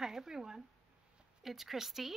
Hi everyone, it's Kristi.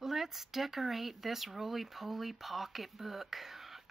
Let's decorate this roly-poly pocketbook.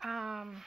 Um,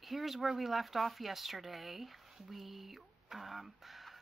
here's where we left off yesterday. We um,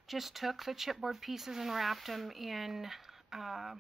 just took the chipboard pieces and wrapped them in uh,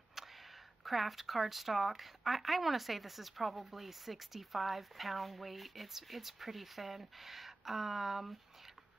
kraft cardstock. I, I want to say this is probably 65 pound weight. It's, it's pretty thin. Um,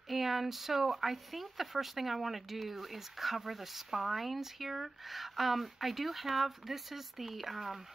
and so I think the first thing I want to do is cover the spines here. Um, I do have, this is the, um,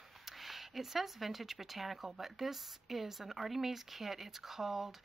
it says Vintage Botanical, but this is an Artymaze kit. It's called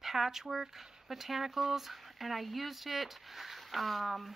Patchwork Botanicals, and I used it um,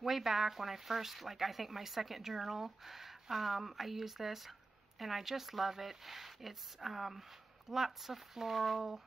way back when I first, like I think my second journal, um, I used this, and I just love it. It's um, lots of floral,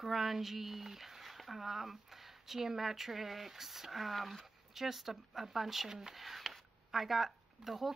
grungy, um, geometrics, um, just a, a, bunch. And I got the whole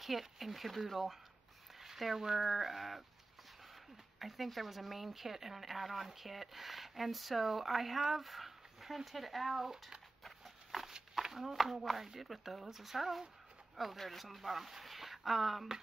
kit in caboodle. There were, uh, I think there was a main kit and an add-on kit. And so I have printed out, I don't know what I did with those. Is that all? Oh, there it is on the bottom. Um,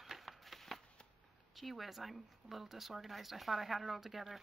gee whiz, I'm a little disorganized. I thought I had it all together.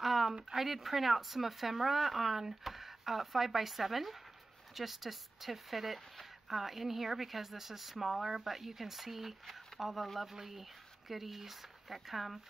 Um, I did print out some ephemera on uh, 5 by 7 just to, to fit it uh, in here because this is smaller, but you can see all the lovely goodies that come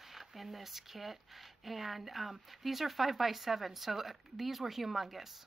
in this kit. And um, these are 5 by 7 so uh, these were humongous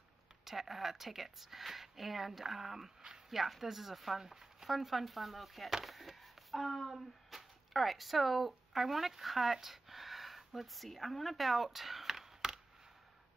uh, tickets. And um, yeah, this is a fun, fun, fun, fun little kit. Um, all right, so I want to cut let's see, I want about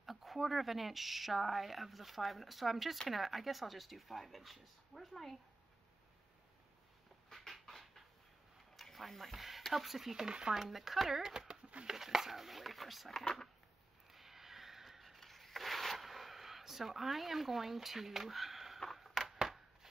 a quarter of an inch shy of the five. So I'm just gonna, I guess I'll just do five inches. Where's my, find my, helps if you can find the cutter. Let me get this out of the way for a second. So I am going to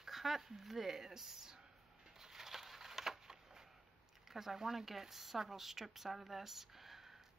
cut this because I want to get several strips out of this.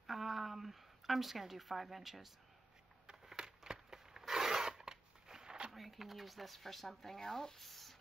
Um, I'm just going to do five inches. I can use this for something else.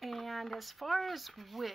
And as far as width,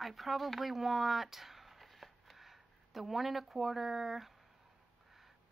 I probably want the one and a quarter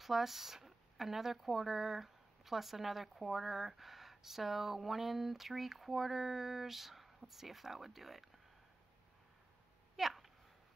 plus another quarter plus another quarter. So one and three quarters. Let's see if that would do it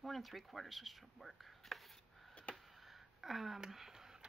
one and three quarters which should work um,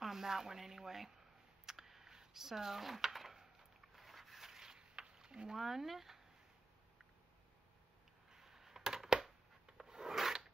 on that one anyway. So one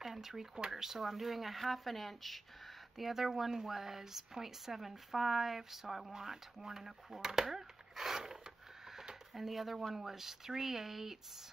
and three quarters. So I'm doing a half an inch. The other one was 0.75, so I want one and a quarter. And the other one was 3 eighths.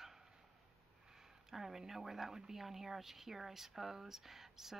I don't even know where that would be on here. Here, I suppose. So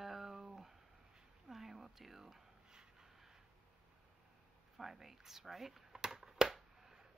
I will do 5 eighths, right?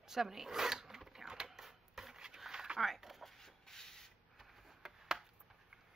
7 eighths. Yeah. All right.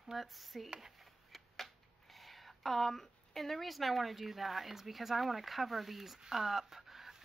Let's see. Um, and the reason I want to do that is because I want to cover these up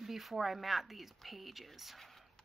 before I mat these pages.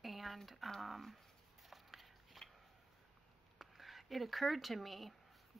And um, it occurred to me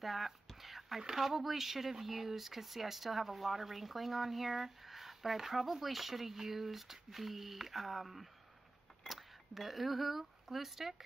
that I probably should have used, because see I still have a lot of wrinkling on here, but I probably should have used the, um, the Uhu glue stick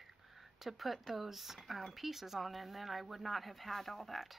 to put those um, pieces on and then I would not have had all that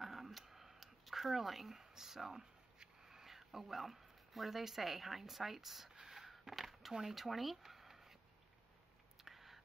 um, curling. So, oh well. What do they say? Hindsight's 2020.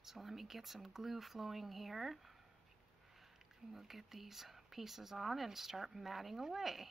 So let me get some glue flowing here. And we'll get these pieces on and start matting away.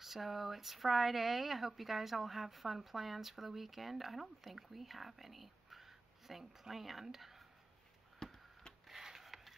So it's Friday. I hope you guys all have fun plans for the weekend. I don't think we have anything planned.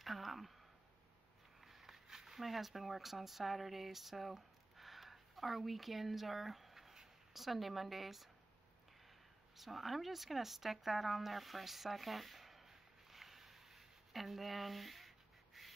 Um, my husband works on Saturdays, so our weekends are Sunday, Mondays. So I'm just going to stick that on there for a second and then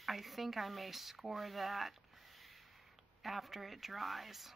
I think I may score that after it dries.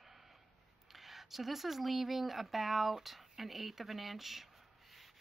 So this is leaving about an eighth of an inch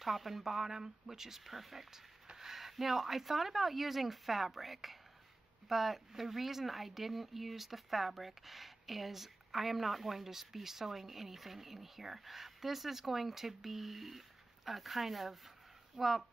top and bottom, which is perfect. Now, I thought about using fabric, but the reason I didn't use the fabric is I am not going to be sewing anything in here. This is going to be a kind of, well,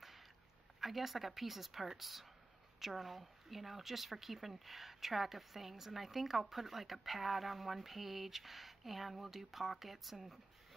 I guess like a pieces parts journal, you know, just for keeping track of things. And I think I'll put like a pad on one page and we'll do pockets and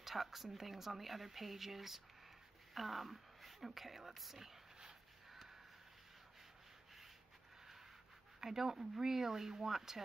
tucks and things on the other pages. Um, okay, let's see. I don't really want to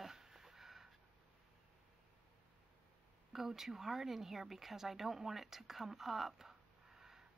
go too hard in here because I don't want it to come up.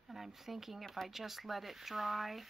And I'm thinking if I just let it dry,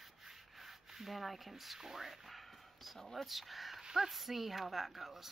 then I can score it. So let's let's see how that goes.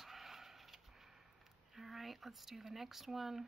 All right, let's do the next one.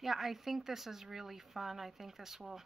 Yeah, I think this is really fun. I think this will,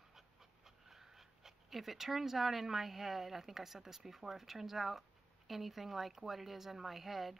if it turns out in my head, I think I said this before, if it turns out anything like what it is in my head,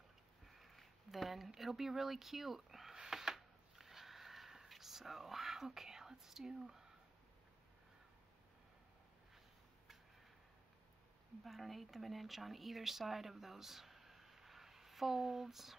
then it'll be really cute. So, okay, let's do about an eighth of an inch on either side of those folds.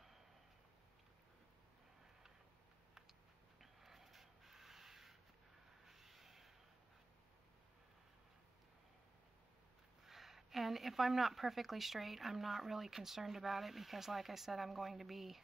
And if I'm not perfectly straight, I'm not really concerned about it because like I said, I'm going to be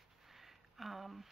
um,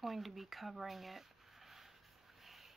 going to be covering it.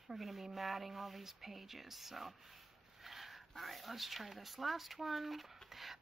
We're going to be matting all these pages. So, all right, let's try this last one.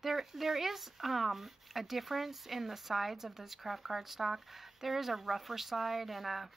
There, there is um, a difference in the sides of this kraft cardstock. There is a rougher side and a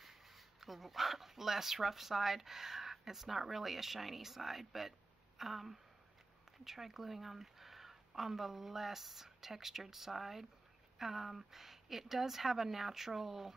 less rough side. It's not really a shiny side, but um, try gluing on on the less textured side. Um, it does have a natural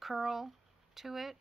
curl to it.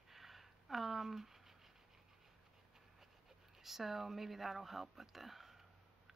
Um, so maybe that'll help with the,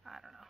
I don't know,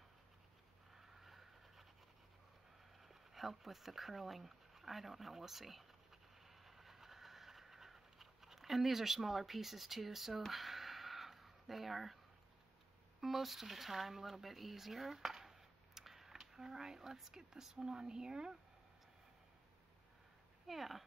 help with the curling. I don't know, we'll see. And these are smaller pieces too, so they are most of the time a little bit easier. Alright, let's get this one on here. Yeah,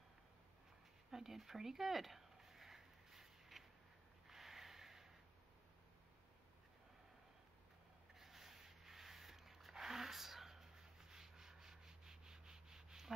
I did pretty good.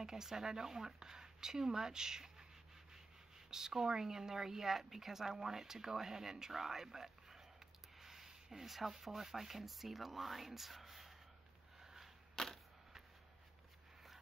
like I said, I don't want too much scoring in there yet because I want it to go ahead and dry, but it is helpful if I can see the lines.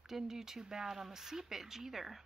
Didn't do too bad on the seepage either.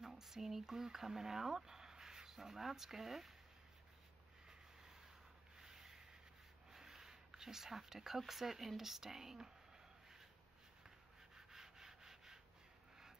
I don't see any glue coming out, so that's good. Just have to coax it into staying.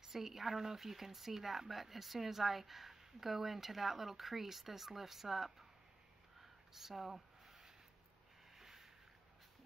See, I don't know if you can see that, but as soon as I go into that little crease, this lifts up. So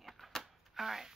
yeah. Alright.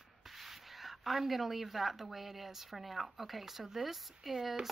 I'm going to leave that the way it is for now. Okay, so this is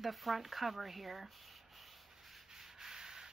the front cover here.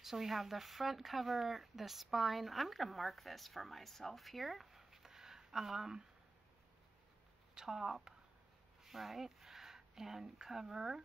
So we have the front cover, the spine. I'm going to mark this for myself here. Um, top, right? And cover,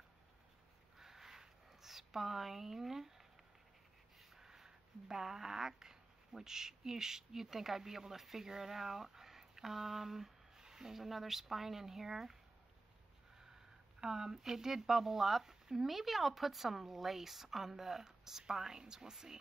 spine, back, which you you'd think I'd be able to figure it out. Um, there's another spine in here. Um, it did bubble up. Maybe I'll put some lace on the spines. We'll see.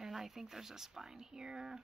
And I think there's a spine here.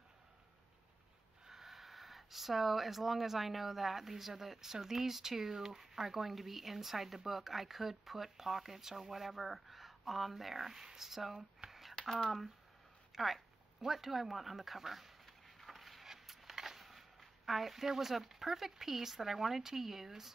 So as long as I know that these are the, so these two are going to be inside the book. I could put pockets or whatever on there. So, um, all right, what do I want on the cover? I there was a perfect piece that I wanted to use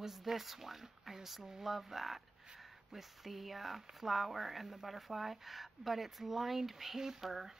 was this one. I just love that with the uh, flower and the butterfly, but it's lined paper.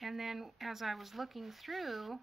And then as I was looking through,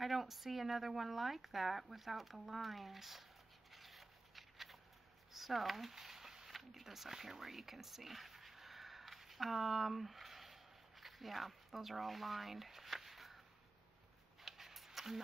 I don't see another one like that without the lines. So, get this up here where you can see. Um, yeah, those are all lined.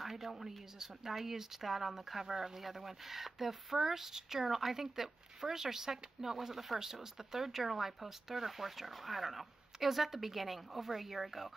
I don't want to use this one. I used that on the cover of the other one. The first journal, I think the first or second, no, it wasn't the first. It was the third journal I posted, third or fourth journal. I don't know. It was at the beginning, over a year ago.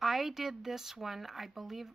I did this one, I believe,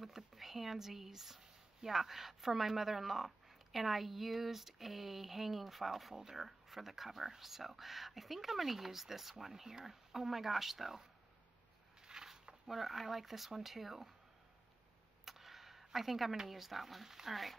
with the pansies. Yeah, for my mother-in-law. And I used a hanging file folder for the cover. So I think I'm going to use this one here. Oh my gosh, though. What are, I like this one too. I think I'm going to use that one. All right.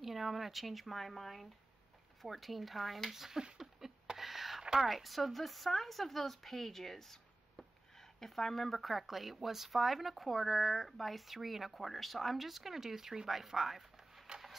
You know, I'm going to change my mind 14 times. All right, so the size of those pages, if I remember correctly, was five and a quarter by three and a quarter. So I'm just going to do three by five.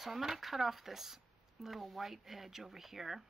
So I'm going to cut off this little white edge over here.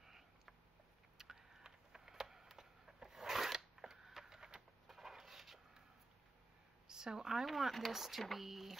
So I want this to be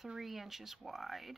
three inches wide.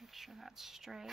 Make sure that's straight.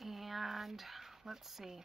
And let's see.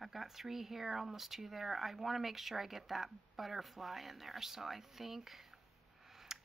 I've got three here, almost two there. I want to make sure I get that butterfly in there. So I think,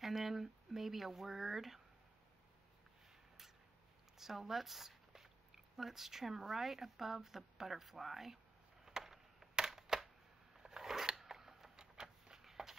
and then maybe a word. So let's let's trim right above the butterfly.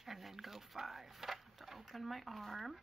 And then go five. to open my arm.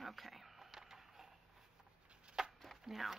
Okay. Now,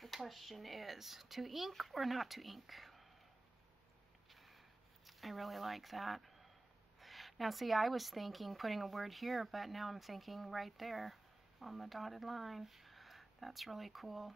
the question is, to ink or not to ink? I really like that. Now see, I was thinking putting a word here, but now I'm thinking right there on the dotted line. That's really cool.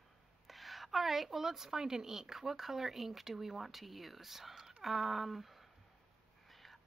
All right, well, let's find an ink. What color ink do we want to use? Um,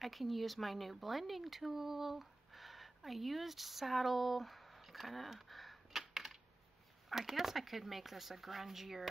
I can use my new blending tool. I used Saddle, kind of I guess I could make this a grungier,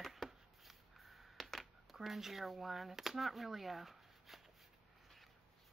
grungier one. It's not really a,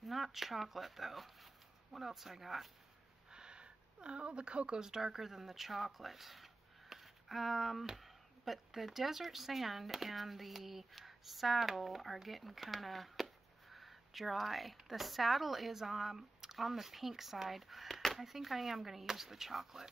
not chocolate though. What else I got? Oh, the cocoa's darker than the chocolate. Um, but the desert sand and the saddle are getting kind of dry. The saddle is um, on the pink side. I think I am going to use the chocolate.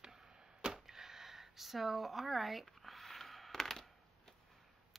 So, alright.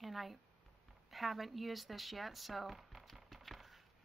And I haven't used this yet, so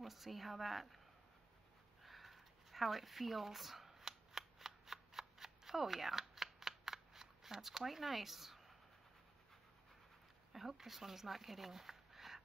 we'll see how that, how it feels. Oh yeah, that's quite nice. I hope this one's not getting,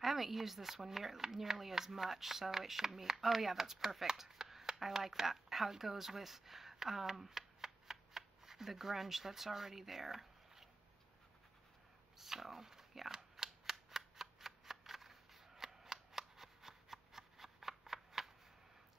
I haven't used this one near, nearly as much, so it should be, oh yeah, that's perfect. I like that, how it goes with um, the grunge that's already there. So, yeah.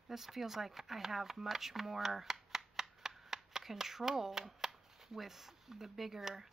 This feels like I have much more control with the bigger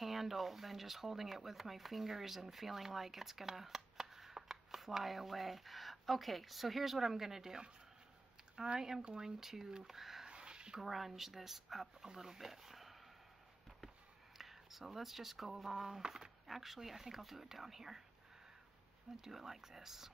handle than just holding it with my fingers and feeling like it's gonna fly away. Okay, so here's what I'm gonna do. I am going to grunge this up a little bit. So let's just go along. Actually, I think I'll do it down here. I'll do it like this.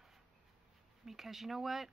Because you know what?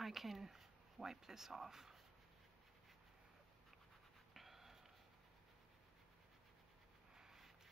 I can wipe this off.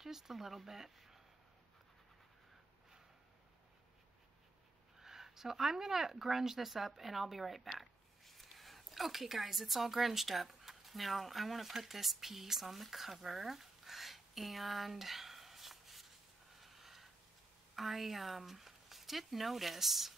Just a little bit. So I'm going to grunge this up and I'll be right back. Okay guys, it's all grunged up. Now I want to put this piece on the cover and I um, did notice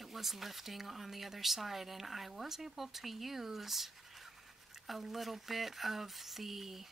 it was lifting on the other side and I was able to use a little bit of the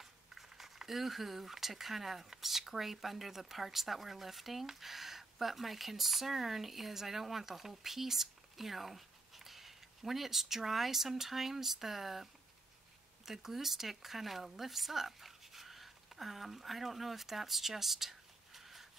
Uhu to kind of scrape under the parts that were lifting but my concern is I don't want the whole piece you know when it's dry, sometimes the the glue stick kind of lifts up. Um, I don't know if that's just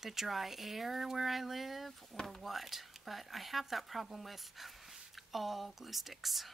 the dry air where I live or what, but I have that problem with all glue sticks.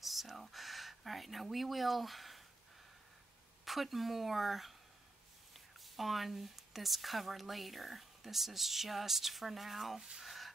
So, alright, now we will put more on this cover later. This is just for now.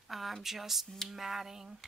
I'm just matting.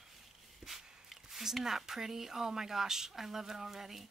Isn't that pretty? Oh my gosh, I love it already.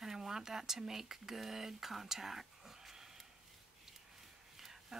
And I want that to make good contact.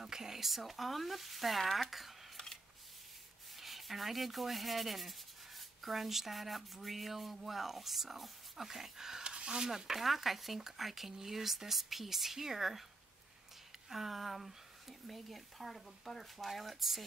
Okay, so on the back, and I did go ahead and grunge that up real well, so, okay. On the back, I think I can use this piece here. Um, it may get part of a butterfly, let's see.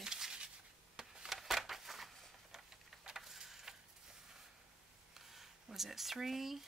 Was it three?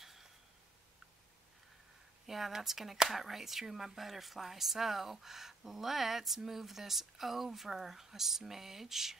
Yeah, that's going to cut right through my butterfly. So let's move this over a smidge.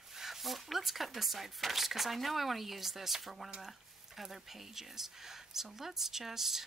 Well, let's cut this side first because I know I want to use this for one of the other pages. So let's just,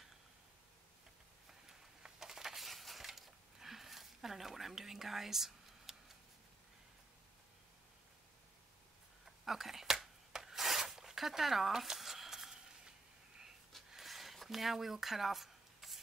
I don't know what I'm doing, guys. Okay, cut that off. Now we will cut off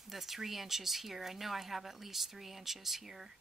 the three inches here. I know I have at least three inches here.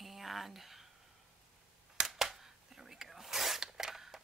And there we go.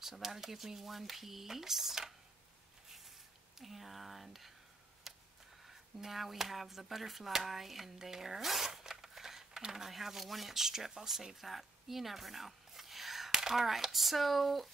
So that'll give me one piece. And now we have the butterfly in there. And I have a one inch strip. I'll save that. You never know. Alright, so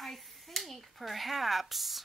I think perhaps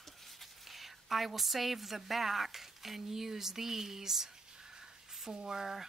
I will save the back and use these for,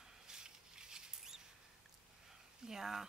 yeah.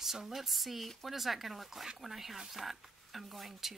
So let's see, what is that going to look like when I have that? I'm going to,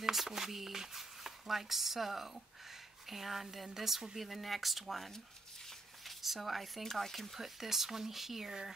this will be like so, and then this will be the next one. So I think I can put this one here,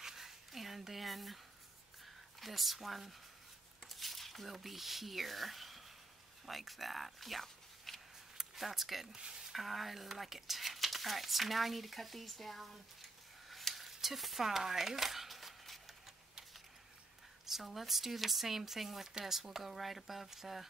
and then this one will be here like that. Yeah, that's good. I like it. All right, so now I need to cut these down to five. So let's do the same thing with this. We'll go right above the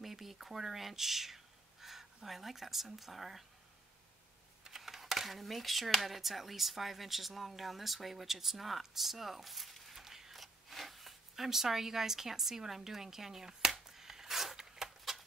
maybe quarter inch. Although I like that sunflower. To make sure that it's at least five inches long down this way, which it's not. So, I'm sorry you guys can't see what I'm doing, can you?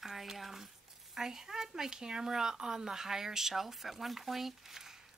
I, um, I had my camera on the higher shelf at one point,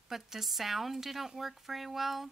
but the sound didn't work very well.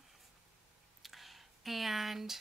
And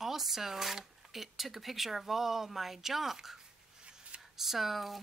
also, it took a picture of all my junk. So,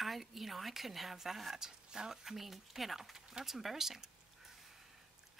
I, you know, I couldn't have that. That, I mean, you know, that's embarrassing.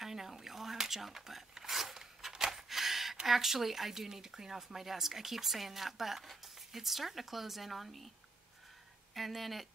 I know, we all have junk, but actually, I do need to clean off my desk. I keep saying that, but it's starting to close in on me. And then it,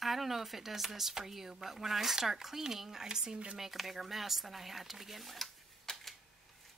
I don't know if it does this for you, but when I start cleaning, I seem to make a bigger mess than I had to begin with.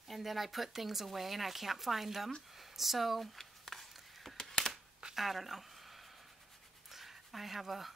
And then I put things away and I can't find them. So, I don't know. I have a,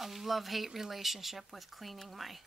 a love-hate relationship with cleaning my,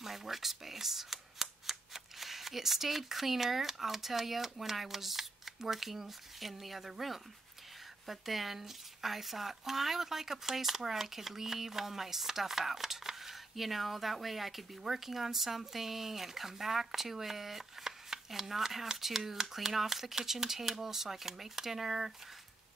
my workspace. It stayed cleaner, I'll tell you, when I was working in the other room. But then I thought, well, I would like a place where I could leave all my stuff out. You know, that way I could be working on something and come back to it and not have to clean off the kitchen table so I can make dinner,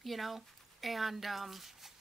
you know. And, um,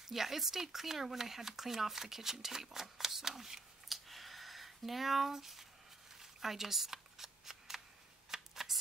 yeah, it stayed cleaner when I had to clean off the kitchen table. So, now I just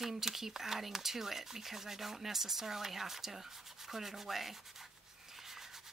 seem to keep adding to it because I don't necessarily have to put it away.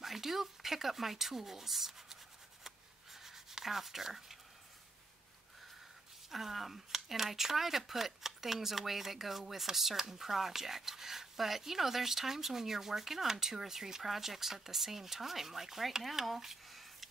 I do pick up my tools after. Um, and I try to put things away that go with a certain project. But, you know, there's times when you're working on two or three projects at the same time. Like right now,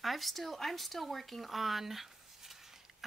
I've still, I'm still working on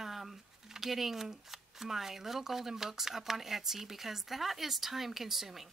um, getting my little golden books up on Etsy because that is time consuming.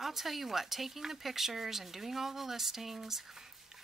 I'll tell you what, taking the pictures and doing all the listings,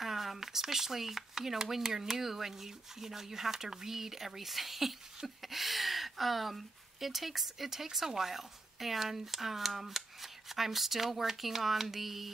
um, especially you know when you're new and you you know you have to read everything. um, it takes it takes a while, and um, I'm still working on the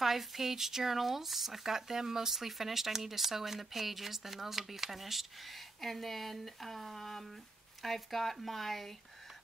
um, five page journals. I've got them mostly finished. I need to sew in the pages, then those will be finished. And then um, I've got my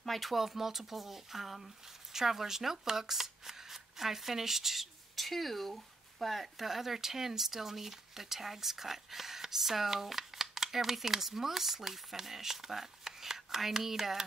my 12 multiple um, traveler's notebooks. I finished two, but the other 10 still need the tags cut. So everything's mostly finished, but I need a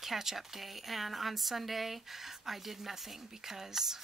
catch-up day. And on Sunday, I did nothing because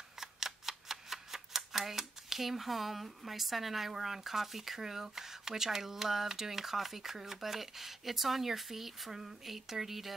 I came home, my son and I were on Coffee Crew, which I love doing Coffee Crew, but it it's on your feet from 8.30 to,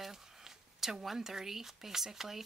to 1.30, basically.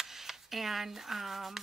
And um,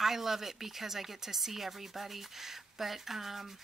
I love it because I get to see everybody, but um,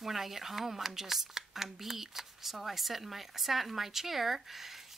when I get home, I'm just, I'm beat. So I sit in my, sat in my chair,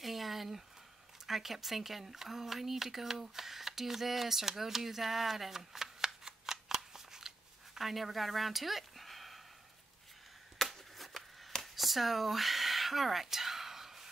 and I kept thinking, oh, I need to go do this or go do that, and I never got around to it. So, all right.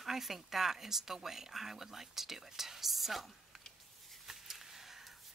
I think that is the way I would like to do it. So,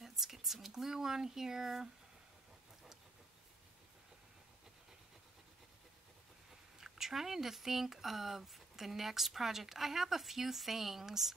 let's get some glue on here. trying to think of the next project. I have a few things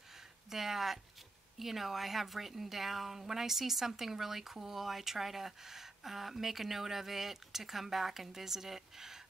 that, you know, I have written down. When I see something really cool, I try to uh, make a note of it to come back and visit it.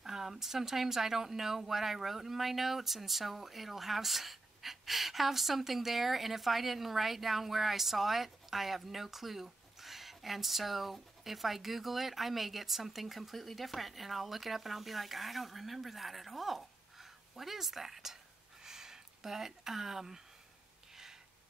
Um, sometimes I don't know what I wrote in my notes, and so it'll have have something there. And if I didn't write down where I saw it, I have no clue. And so if I Google it, I may get something completely different, and I'll look it up and I'll be like, I don't remember that at all. What is that? But um,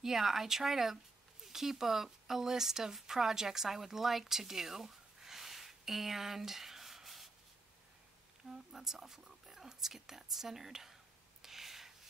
yeah, I try to keep a, a list of projects I would like to do and oh, that's off a little bit. Let's get that centered.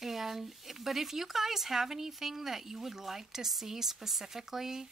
And but if you guys have anything that you would like to see specifically,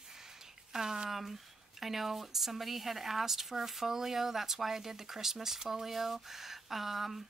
um, I know somebody had asked for a folio. That's why I did the Christmas folio. Um,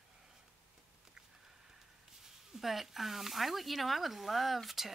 but um, I would, you know, I would love to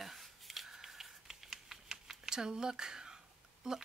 to look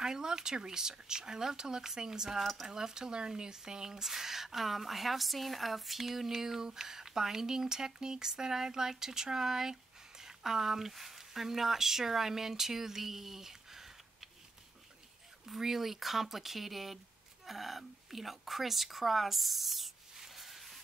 I love to research. I love to look things up. I love to learn new things. Um, I have seen a few new binding techniques that I'd like to try. Um, I'm not sure I'm into the really complicated, uh, you know, crisscross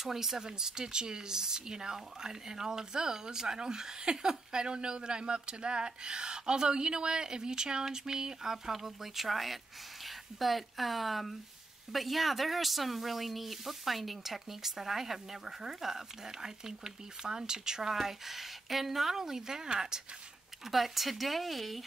27 stitches, you know, and, and all of those. I don't, I don't know that I'm up to that. Although, you know what? If you challenge me, I'll probably try it. But, um, but yeah, there are some really neat bookbinding techniques that I have never heard of that I think would be fun to try. And not only that, but today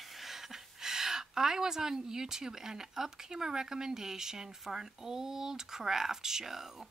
I was on YouTube and up came a recommendation for an old craft show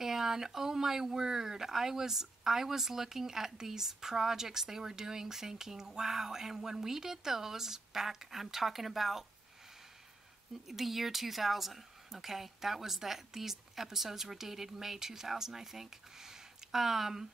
and oh my word i was i was looking at these projects they were doing thinking wow and when we did those back i'm talking about the year 2000 okay? That was that these episodes were dated may 2000 i think. Um,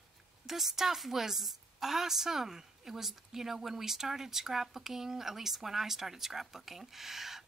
this stuff was awesome. It was you know when we started scrapbooking at least when i started scrapbooking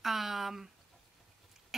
um,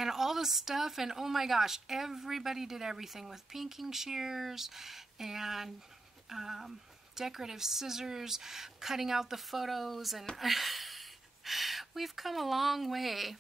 and all the stuff and oh my gosh everybody did everything with pinking shears and um, decorative scissors cutting out the photos and we've come a long way.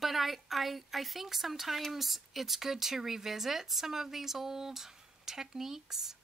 But I, I, I think sometimes it's good to revisit some of these old techniques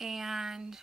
and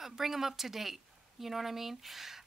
uh, bring them up to date. You know what I mean?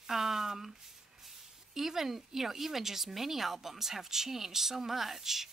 Um, even you know even just mini albums have changed so much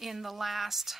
in the last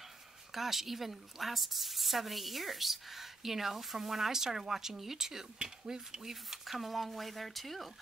gosh even last seven eight years you know from when I started watching YouTube. We've we've come a long way there too.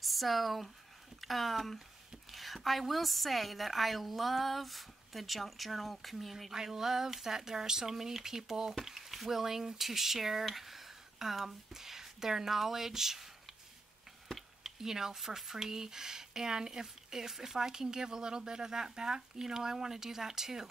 So um, I will say that I love the junk journal community. I love that there are so many people willing to share um, their knowledge you know, for free. And if, if, if I can give a little bit of that back, you know, I want to do that too.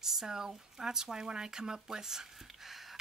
So that's why when I come up with,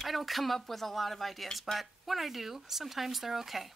I don't come up with a lot of ideas, but when I do, sometimes they're okay.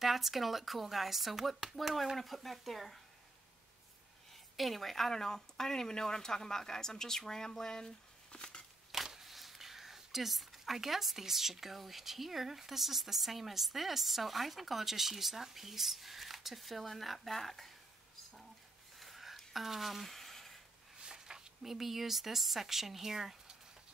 That's going to look cool, guys. So what, what do I want to put back there? Anyway, I don't know. I don't even know what I'm talking about, guys. I'm just rambling. Does I guess these should go here. This is the same as this, so I think I'll just use that piece to fill in that back. So, um, maybe use this section here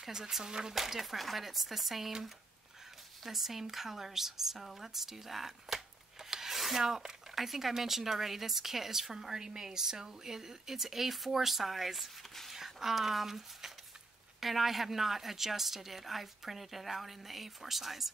because it's a little bit different, but it's the same, the same colors. So let's do that. Now, I think I mentioned already, this kit is from Artymaze, so it, it's A4 size. Um, and I have not adjusted it. I've printed it out in the A4 size.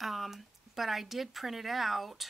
Um, but I did print it out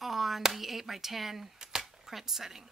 on the 8x10 print setting.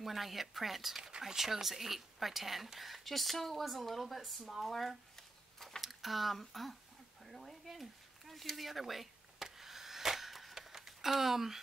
When I hit print, I chose 8x10, just so it was a little bit smaller. Um, oh, I put it away again. Gotta do the other way. Um,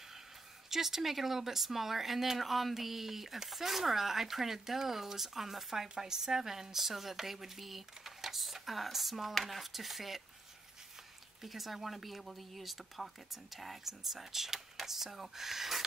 just to make it a little bit smaller. And then on the ephemera, I printed those on the 5x7 so that they would be uh, small enough to fit because I want to be able to use the pockets and tags and such. So,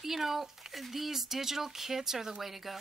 you know, these digital kits are the way to go.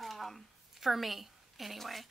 Um, for me, anyway.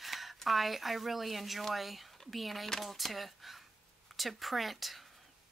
I, I really enjoy being able to, to print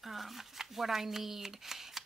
um, what I need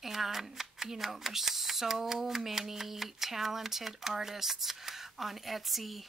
and, you know, there's so many talented artists on Etsy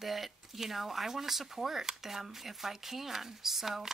that, you know, I want to support them if I can. So,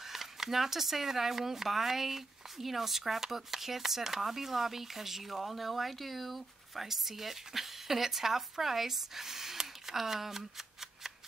not to say that I won't buy, you know, scrapbook kits at Hobby Lobby, because you all know I do if I see it and it's half price. Um,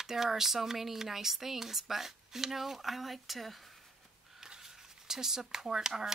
there are so many nice things, but, you know, I like to to support our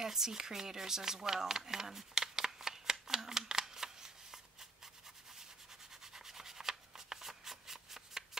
Etsy creators as well. And um,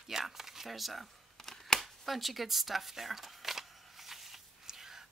yeah, there's a bunch of good stuff there.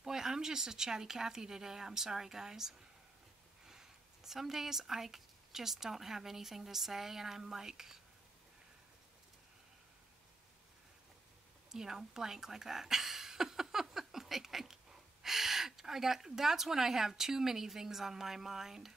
Boy, I'm just a chatty Cathy today. I'm sorry, guys. Some days I just don't have anything to say, and I'm like, you know, blank like that. like I I got that's when I have too many things on my mind.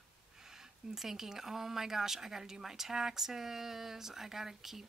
I'm thinking, oh my gosh, I got to do my taxes. I got to keep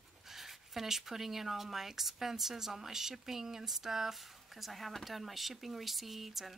finish putting in all my expenses, all my shipping and stuff because I haven't done my shipping receipts and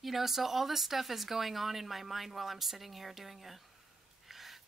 you know, so all this stuff is going on in my mind while I'm sitting here doing a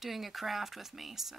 doing a craft with me. So,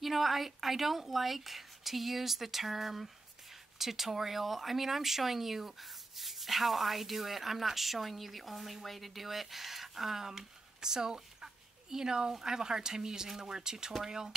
you know, I I don't like to use the term tutorial. I mean, I'm showing you how I do it. I'm not showing you the only way to do it. Um, so, you know, I have a hard time using the word tutorial,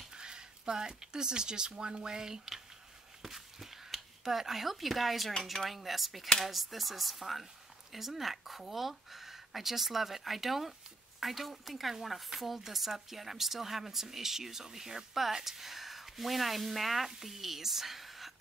but this is just one way. But I hope you guys are enjoying this because this is fun. Isn't that cool? I just love it. I don't I don't think I want to fold this up yet. I'm still having some issues over here. But when I mat these,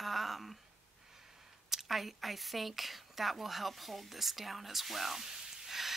um, I, I think that will help hold this down as well.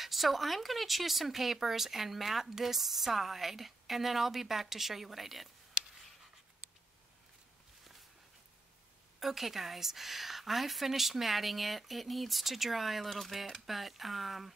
So I'm going to choose some papers and mat this side, and then I'll be back to show you what I did. Okay guys, I finished matting it. It needs to dry a little bit, but um,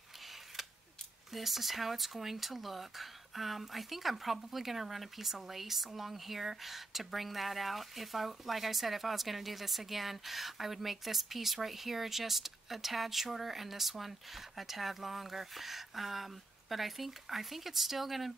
this is how it's going to look. Um, I think I'm probably going to run a piece of lace along here to bring that out. If I, like I said, if I was going to do this again, I would make this piece right here just a tad shorter and this one a tad longer. Um, but I think I think it's still going to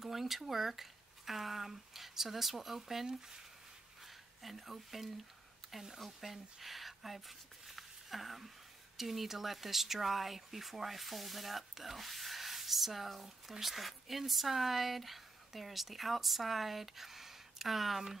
going to work. Um, so this will open and open and open. I've um, do need to let this dry before I fold it up though. So there's the inside, there's the outside. Um,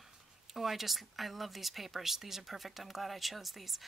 oh, I just, I love these papers. These are perfect. I'm glad I chose these.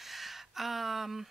Um,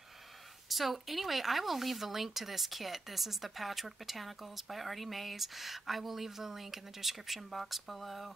so anyway, I will leave the link to this kit. This is the Patchwork Botanicals by Artymaze. I will leave the link in the description box below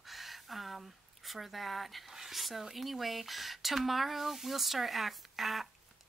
um, for that. So anyway, tomorrow we'll start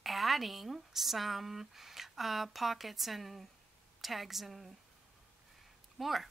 adding some uh, pockets and tags and more.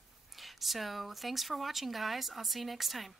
So thanks for watching guys. I'll see you next time.